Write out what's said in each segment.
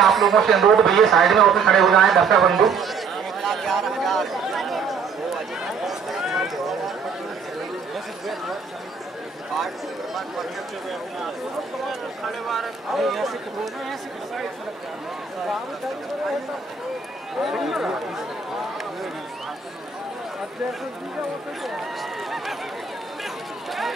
आप लोगों से अनुरोध भैया साइड में होकर खड़े हो जाए दफ्तर बंधु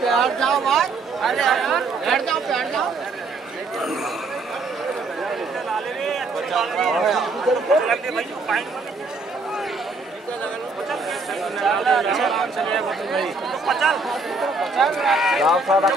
बैठ जाओ भाई अरे बैठ जाओ बैठ जाओ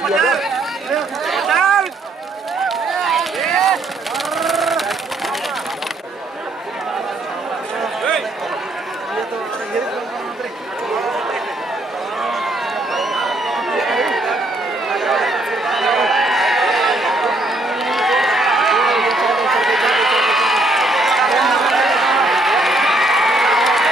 पूरे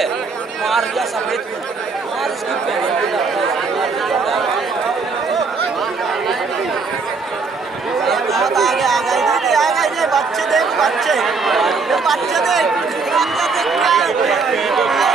जे मार या सफ़ेद मार इसकी आगे आ गए दीदी आ गए ये बच्चे देख, बच्चे। बच्चे देख बच्चे देख क्या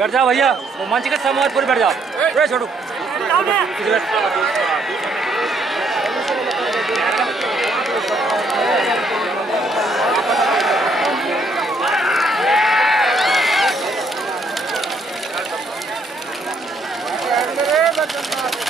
बैठ जाओ भैया। वो मंच के सामने पूरे बैठ जाओ। पूरे छोड़ू Thank दूसरा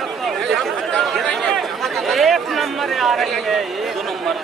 रही है एक नंबर।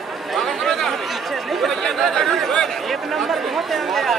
एक नंबर बहुत आ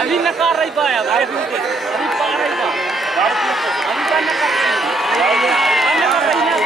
अभी नकार रही पाया भाई अभी पा रही था अभी क्या नकार रही है।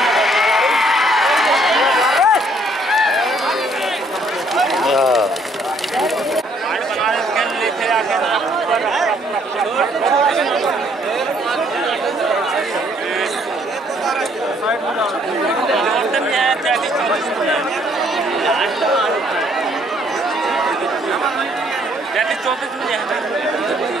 है चौबीस में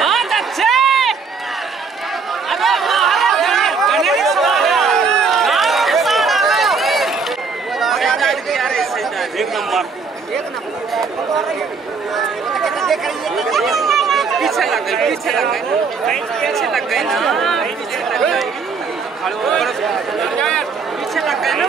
हाँ अच्छे अबे गणेश एक नंबर। पीछे लग गई पीछे लग गई पीछे लग गई ना पीछे लग गई ना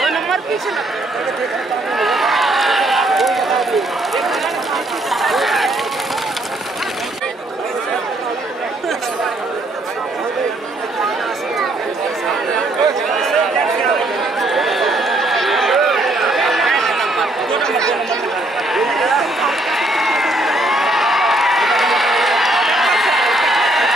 दो नंबर पीछे लग जी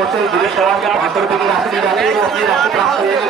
ओर से गिरीश चौहान को पाँच सौ रुपए की राशि दी जाती है, वो अपनी राशि प्राप्त करेंगे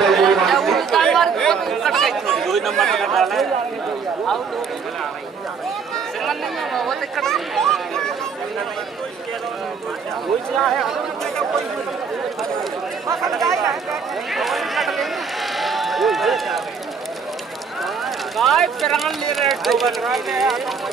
ले रहा है।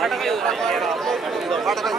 गए हट गए